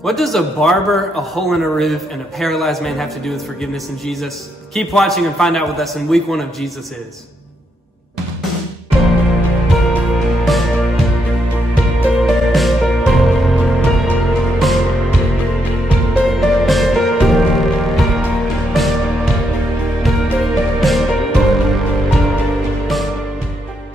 What does a barber, a hole in a roof, and a paralyzed man have to do with forgiveness in Jesus? Keep watching and find out with us in week one of Jesus is.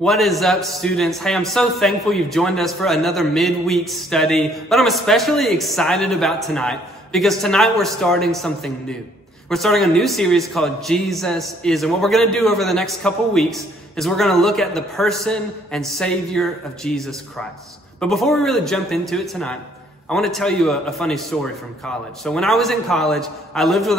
What is up, students? Hey, I'm so thankful you've joined us for another midweek study, but I'm especially excited about tonight because tonight we're starting something new. We're starting a new series called Jesus Is. And what we're going to do over the next couple weeks is we're going to look at the person and Savior of Jesus Christ. But before we really jump into it tonight, I want to tell you a, a, funny story from college. So when I was in college, I lived with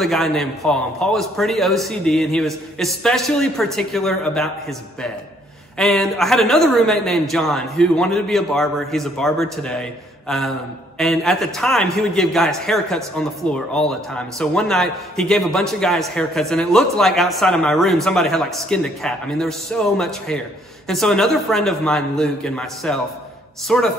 a guy named Paul, and Paul was pretty OCD, and he was especially particular about his bed. And I had another roommate named John who wanted to be a barber. He's a barber today. Um, and at the time, he would give guys haircuts on the floor all the time. so one night, he gave a bunch of guys haircuts, and it looked like outside of my room, somebody had like skinned a cat. I mean, there was so much hair. And so another friend of mine, Luke, and myself, sort of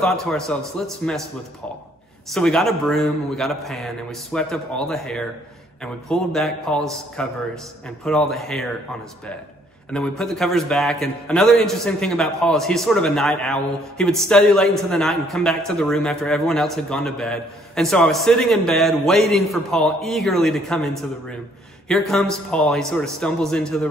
thought to ourselves, let's mess with Paul. So we got a broom, we got a pan, and we swept up all the hair, and we pulled back Paul's covers and put all the hair on his bed. And then we put the covers back. And another interesting thing about Paul is he's sort of a night owl. He would study late into the night and come back to the room after everyone else had gone to bed. And so I was sitting in bed waiting for Paul eagerly to come into the room. Here comes Paul. He sort of stumbles into the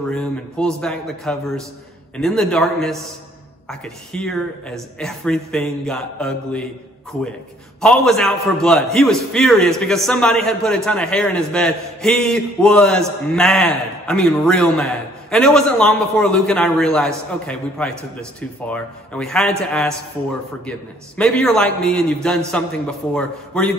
room and pulls back the covers. And in the darkness, I could hear as everything got ugly quick. Paul was out for blood. He was furious because somebody had put a ton of hair in his bed. He was mad. I mean, real mad. And it wasn't long before Luke and I realized, okay, we probably took this too far, and we had to ask for forgiveness. Maybe you're like me and you've done something before where you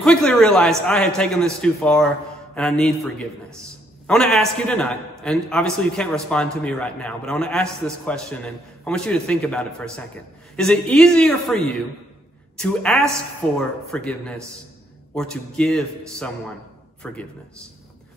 quickly realize, I have taken this too far and I need forgiveness. I want to ask you tonight, and obviously you can't respond to me right now, but I want to ask this question and I want you to think about it for a second. Is it easier for you to ask for forgiveness or to give someone forgiveness?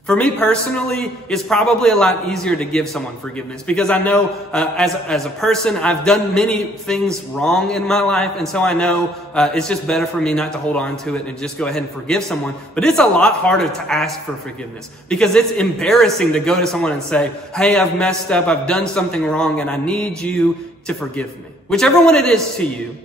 For me personally, it's probably a lot easier to give someone forgiveness because I know uh, as, as a person, I've done many things wrong in my life. And so I know uh, it's just better for me not to hold on to it and just go ahead and forgive someone. But it's a lot harder to ask for forgiveness because it's embarrassing to go to someone and say, Hey, I've messed up. I've done something wrong and I need you to forgive me. Whichever one it is to you,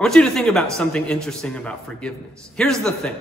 I want you to think about something interesting about forgiveness. Here's the thing.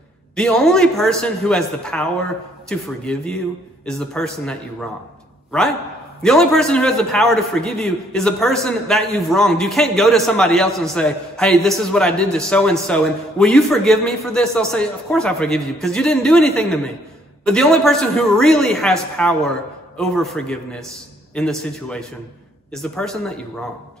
The only person who has the power to forgive you is the person that you wronged, right? The only person who has the power to forgive you is the person that you've wronged. You can't go to somebody else and say, hey, this is what I did to so and so, and will you forgive me for this? They'll say, of course I forgive you, because you didn't do anything to me. But the only person who really has power over forgiveness in this situation is the person that you wronged,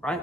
right?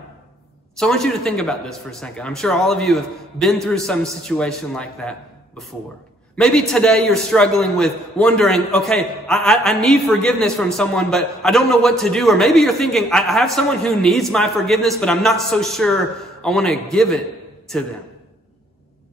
So I want you to think about this for a second. I'm sure all of you have been through some situation like that before. Maybe today you're struggling with wondering, okay, I, I, need forgiveness from someone, but I don't know what to do. Or maybe you're thinking, I have someone who needs my forgiveness, but I'm not so sure I want to give it to them.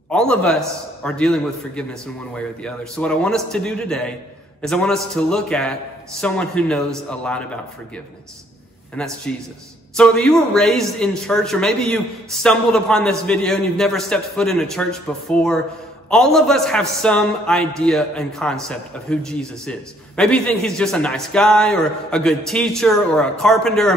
All of us are dealing with forgiveness in one way or the other. So what I want us to do today is I want us to look at someone who knows a lot about forgiveness. And that's Jesus. So whether you were raised in church or maybe you stumbled upon this video and you've never stepped foot in a church before, all of us have some idea and concept of who Jesus is. Maybe you think he's just a nice guy or a good teacher or a carpenter, or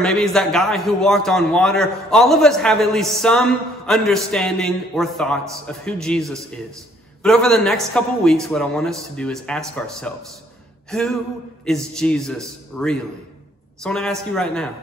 maybe he's that guy who walked on water. All of us have at least some understanding or thoughts of who Jesus is. But over the next couple weeks, what I want us to do is ask ourselves, who is Jesus really? So I want to ask you right now,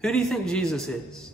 who do you think Jesus is?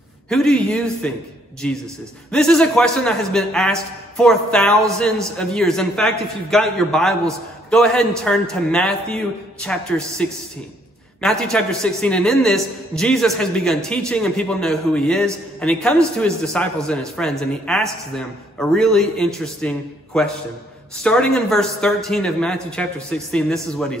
Who do you think Jesus is? This is a question that has been asked for thousands of years. In fact, if you've got your Bibles, go ahead and turn to Matthew chapter 16. Matthew chapter 16, and in this, Jesus has begun teaching and people know who he is, and he comes to his disciples and his friends and he asks them a really interesting question. Starting in verse 13 of Matthew chapter 16, this is what he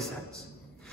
says.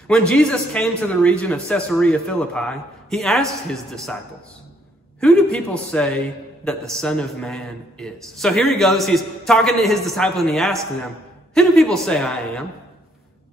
When Jesus came to the region of Caesarea Philippi, he asked his disciples, Who do people say that the Son of Man is. So here he goes. He's talking to his disciples and he asks them, Who do people say I am?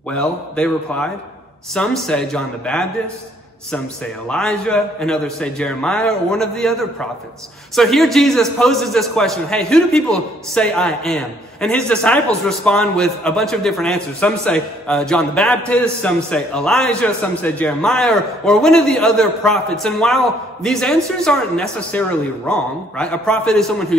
Well, they replied, Some say John the Baptist, Some say Elijah, and others say Jeremiah or one of the other prophets. So here Jesus poses this question Hey, who do people say I am? And his disciples respond with a bunch of different answers. Some say uh, John the Baptist, some say Elijah, some say Jeremiah, or, or one of the other prophets. And while these answers aren't necessarily wrong, right? A prophet is someone who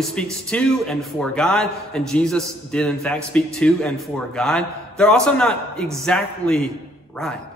speaks to and for God, and Jesus did in fact speak to and for God. They're also not exactly right.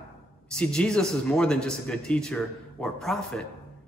See, Jesus is more than just a good teacher or a prophet.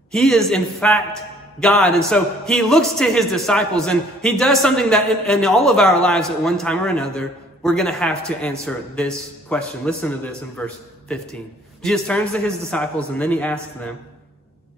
He is, in fact, God. And so he looks to his disciples and he does something that in, in all of our lives at one time or another, we're going to have to answer this question. Listen to this in verse 15. Jesus turns to his disciples and then he asks them,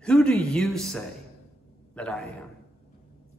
Who do you say that I am?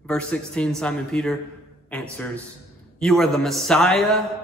Verse 16, Simon Peter answers, You are the Messiah,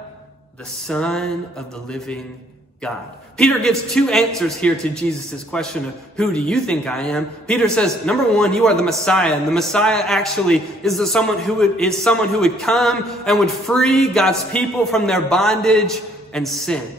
the Son of the living God. Peter gives two answers here to Jesus' question of who do you think I am? Peter says, number one, you are the Messiah. And the Messiah actually is the someone who would, is someone who would come and would free God's people from their bondage and sin.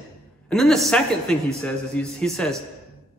And then the second thing he says is he says,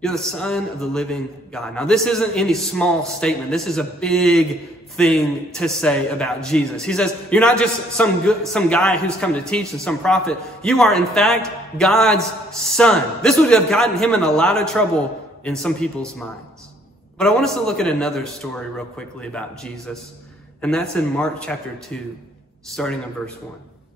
you're the son of the living God. Now, this isn't any small statement. This is a big thing to say about Jesus. He says, You're not just some, good, some guy who's come to teach and some prophet. You are, in fact, God's son. This would have gotten him in a lot of trouble in some people's minds. But I want us to look at another story real quickly about Jesus, and that's in Mark chapter 2, starting in verse 1.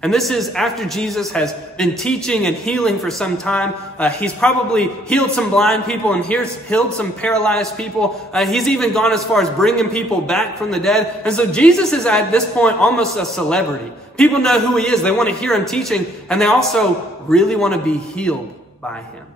And this is after Jesus has been teaching and healing for some time. Uh, he's probably healed some blind people and here's healed some paralyzed people. Uh, he's even gone as far as bringing people back from the dead. And so Jesus is at this point almost a celebrity. People know who he is. They want to hear him teaching and they also really want to be healed by him.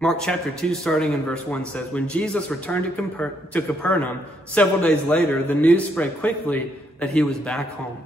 Mark chapter 2, starting in verse 1 says, When Jesus returned to, to Capernaum several days later, the news spread quickly that he was back home.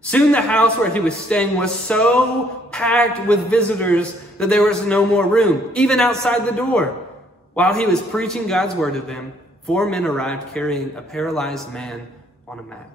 Soon the house where he was staying was so packed with visitors that there was no more room, even outside the door. While he was preaching God's word to them, four men arrived carrying a paralyzed man on a mat.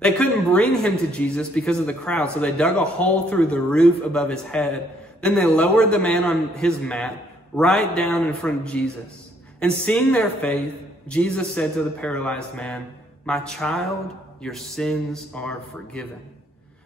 They couldn't bring him to Jesus because of the crowd, so they dug a hole through the roof above his head. Then they lowered the man on his mat right down in front of Jesus. And seeing their faith, Jesus said to the paralyzed man, My child, your sins are forgiven.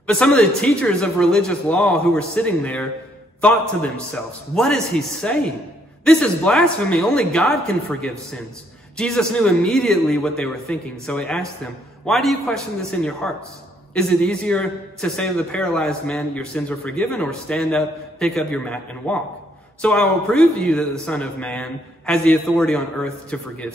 But some of the teachers of religious law who were sitting there thought to themselves, What is he saying? This is blasphemy. Only God can forgive sins. Jesus knew immediately what they were thinking, so he asked them, Why do you question this in your hearts? Is it easier to say to the paralyzed man, Your sins are forgiven, or stand up, pick up your mat, and walk? So I will prove to you that the Son of Man has the authority on earth to forgive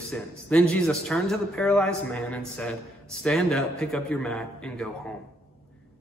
sins. Then Jesus turned to the paralyzed man and said, Stand up, pick up your mat, and go home.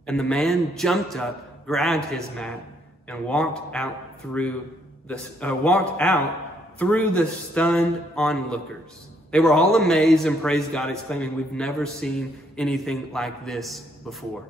And the man jumped up, grabbed his mat, and walked out through the uh, walked out through the stunned onlookers. They were all amazed and praised God, exclaiming, "We've never seen anything like this before."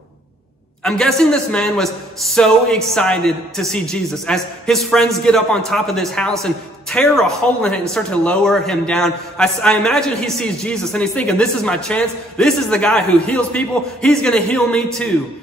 I'm guessing this man was so excited to see Jesus as his friends get up on top of this house and tear a hole in it and start to lower him down. I, I, imagine he sees Jesus and he's thinking, this is my chance. This is the guy who heals people. He's going to heal me too.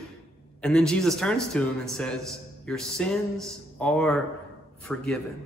And then Jesus turns to him and says, Your sins are forgiven.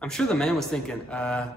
I'm sure the man was thinking, uh,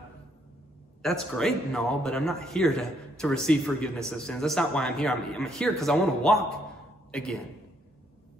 That's great and all, but I'm not here to, to receive forgiveness of sins. That's not why I'm here. I'm, I'm here because I want to walk again.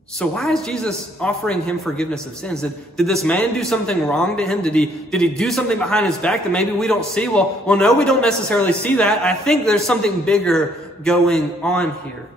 So why is Jesus offering him forgiveness of sins? Did, did this man do something wrong to him? Did he, did he do something behind his back that maybe we don't see? Well, well, no, we don't necessarily see that. I think there's something bigger going on here.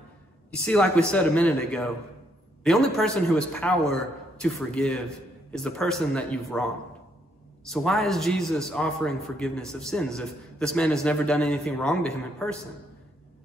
You see, like we said a minute ago, the only person who has power to forgive is the person that you've wronged. So why is Jesus offering forgiveness of sins if this man has never done anything wrong to him in person?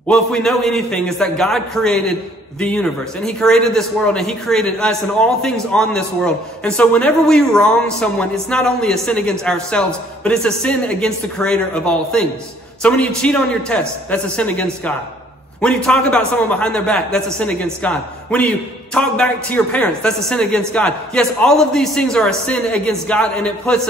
Well, if we know anything, is that God created the universe and He created this world and He created us and all things on this world. And so whenever we wrong someone, it's not only a sin against ourselves, but it's a sin against the creator of all things. So when you cheat on your test, that's a sin against God. When you talk about someone behind their back, that's a sin against God. When you talk back to your parents, that's a sin against God. Yes, all of these things are a sin against God and it puts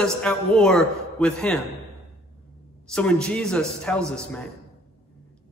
us at war with Him. So when Jesus tells this man,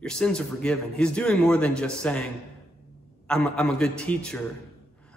your sins are forgiven, He's doing more than just saying, I'm a, I'm a good teacher,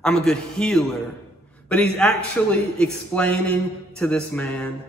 I'm a good healer, but He's actually explaining to this man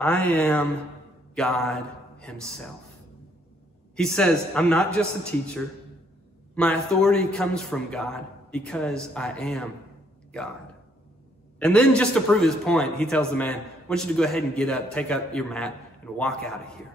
I am God Himself. He says, I'm not just a teacher. My authority comes from God because I am God. And then, just to prove his point, he tells the man, I want you to go ahead and get up, take up your mat, and walk out of here.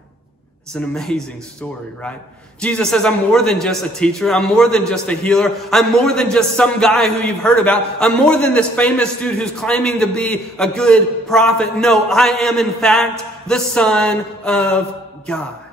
It's an amazing story, right? Jesus says, I'm more than just a teacher. I'm more than just a healer. I'm more than just some guy who you've heard about. I'm more than this famous dude who's claiming to be a good prophet. No, I am in fact the Son of God.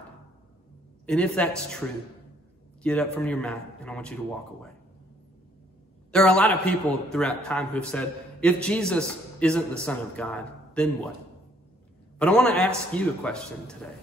And if that's true, get up from your mat and I want you to walk away. There are a lot of people throughout time who have said, if Jesus isn't the Son of God, then what? But I want to ask you a question today.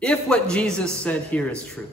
If what Jesus said here is true,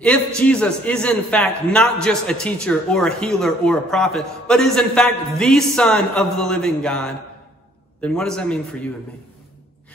if Jesus is in fact not just a teacher or a healer or a prophet, but is in fact the Son of the living God, then what does that mean for you and me?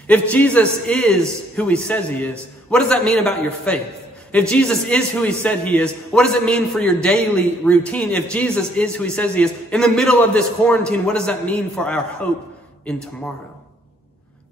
If Jesus is who he says he is, what does that mean about your faith? If Jesus is who he said he is, what does it mean for your daily routine? If Jesus is who he says he is, in the middle of this quarantine, what does that mean for our hope in tomorrow?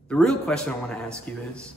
The real question I want to ask you is,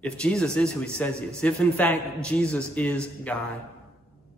if Jesus is who he says he is, if in fact Jesus is God,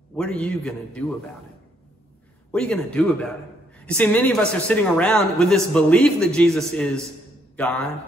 what are you going to do about it? What are you going to do about it? You see, many of us are sitting around with this belief that Jesus is God,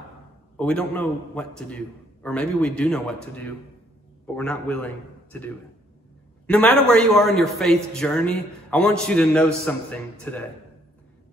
but we don't know what to do. Or maybe we do know what to do, but we're not willing to do it. No matter where you are in your faith journey, I want you to know something today.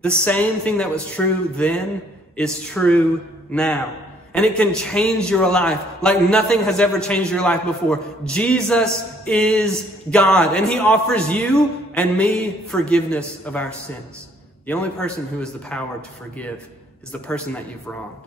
The same thing that was true then is true now and it can change your life like nothing has ever changed your life before. Jesus is God, and He offers you and me forgiveness of our sins. The only person who has the power to forgive is the person that you've wronged.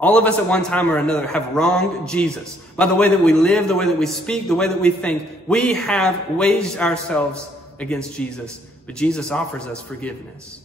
All of us at one time or another have wronged Jesus by the way that we live, the way that we speak, the way that we think. We have waged ourselves against Jesus, but Jesus offers us forgiveness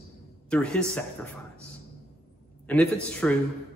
through His sacrifice. And if it's true,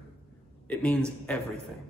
it means everything.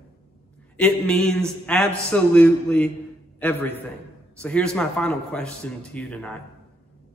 It means absolutely everything. So here's my final question to you tonight.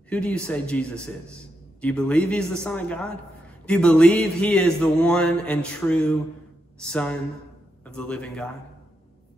Who do you say Jesus is? Do you believe he's the Son of God? Do you believe he is the one and true Son of the living God?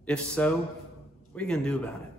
If so, what are you going to do about it?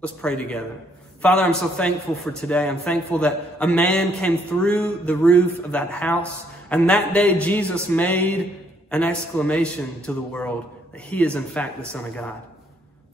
Let's pray together. Father, I'm so thankful for today. I'm thankful that a man came through the roof of that house, and that day Jesus made an exclamation to the world that he is in fact the Son of God.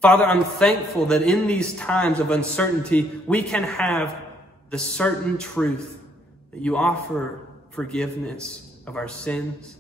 Father, I'm thankful that in these times of uncertainty, we can have the certain truth that you offer forgiveness of our sins,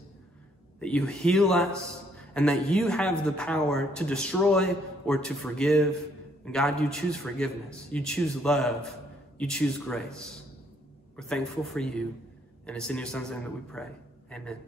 that you heal us, and that you have the power to destroy or to forgive. And God, you choose forgiveness. You choose love. You choose grace. We're thankful for you. And it's in your son's name that we pray. Amen.